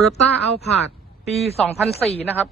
โยต้าเอาผาดปี 2004 นะครับ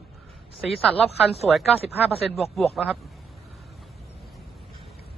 สีสันรอบคันสวย 95%บวกบวกนะครับ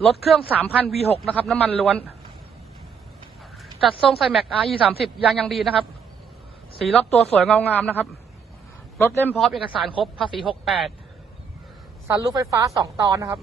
รถเครื่อง 3,000 V6 นะครับ น้ำมันล้วน จัดทรงใส่แม็ก RE 30ยางยังดีนะครับ สีรอบตัวสวยเงางามนะครับ รถเล่มพร้อมเอกสารครบภาษี 68 สันลูกไฟฟ้า 2 ตอนนะครับ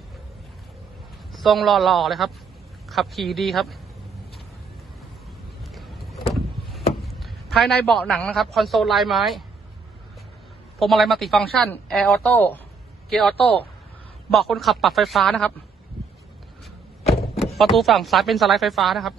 ทรงหล่อๆเลยครับ ขับขี่ดีครับ ภายในเบาะหนังนะครับ คอนโซลลายไม้พวงมาลัยมัลติฟังก์ชันแอร์ออโต้เกียร์ออโต้เบาะคนขับปรับไฟฟ้านะครับ ประตูฝั่งซ้ายเป็นสไลด์ไฟฟ้านะครับ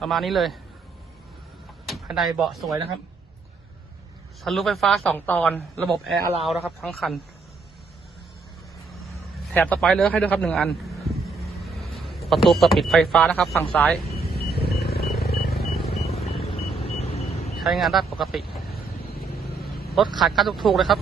ประมาณนี้เลย ภายในเบาะสวยนะครับสันลูกไฟฟ้าสองตอน ระบบแอร์อลาวนะครับ ทั้งคัน แถบสไปเลอร์ให้ด้วยครับหนึ่งอัน ประตูเปิดปิดไฟฟ้านะครับ ฝั่งซ้าย ช้งานได้ปกติ รถขาดการถูกๆเลยครับ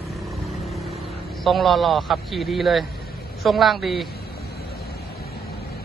ทรงหล่อๆขับขี่ดีเลย ช่วงล่างดี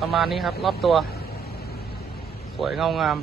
ประมาณนี้ครับ รอบตัว สวยเงางาม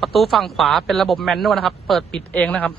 ประตูฝั่งขวาเป็นระบบแมนนวลนะครับ เปิดปิดเองนะครับ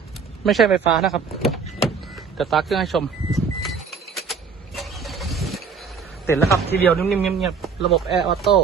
ไม่ใช่ไฟฟ้านะครับเดี๋ยวตาเครื่องให้ชมติดแล้วครับทีเดียวนิ่มๆเงียบๆระบบแอร์ออโต้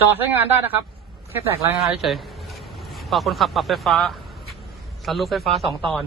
จอใช้งานได้นะครับแค่แตกรายงานเฉย ต่อคนขับปรับไฟฟ้าสันลูกไฟฟ้าสองตอน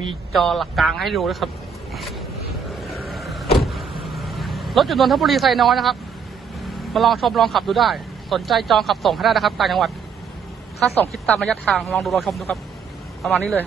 มีจอหลักกลางให้ดูด้วยครับ รถจุดนนทบุรีไซน้อยนะครับ มาลองชมลองขับดูได้ สนใจจองขับส่งให้ได้นะครับ ต่างจังหวัด ค่าส่งคิดตามระยะทางลองดูลองชมดูครับ ประมาณนี้เลย